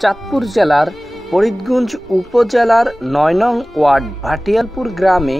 চাঁদপুর জেলার ফরিদগঞ্জ উপজেলার নয় নং ওয়ার্ড ভাটিয়ালপুর গ্রামে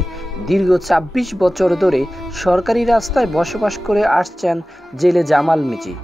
দীর্ঘ ২৬ বছর ধরে সরকারি রাস্তায় বসবাস করে আসছেন জেলে জামাল মিজি।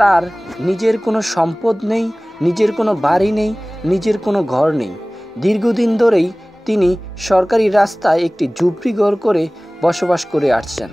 তার নিজের কোনো সম্পদ নেই, নিজের কোনো বাড়ি নেই, নিজের কোনো ঘর নেই। দীর্ঘদিন ধরেই তিনি সরকারি রাস্তায় একটি ঝুপড়ি ঘর করে বসবাস করে আসছেন।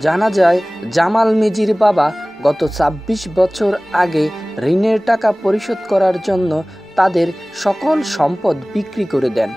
জানা যায়, জামাল মিজির বাবা গত ২৬ বছর আগে ঋণের টাকা পরিশোধ করার জন্য তাদের সকল সম্পদ বিক্রি করে দেন।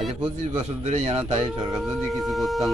আজ পঁচিশ বছর ধরে জানা তাই সরকার যদি কিছু করতাম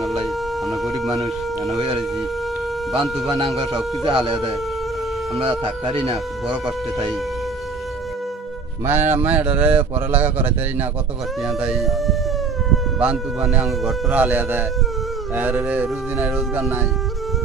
আমরা গরিব মানুষ, জানা হয়ে আছি বান তুফান সব কিছু হালে দেয় আমরা থাকতারি না, বড় কষ্টে তাই। মায়ের, মায়েরারে পড়ালেখা করাইতারি না, কত কষ্ট না তাই। বান তুফানে আমার ঘরটা হালে দেয় আর রুজি নাই, রোজগার নাই।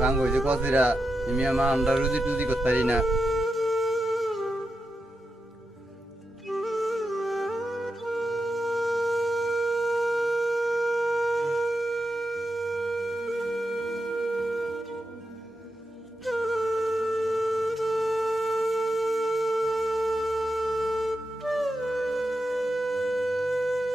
গাঙ্গ হয়েছে কচিরা। এমনি আমরা রুজি টুজি করতারি না।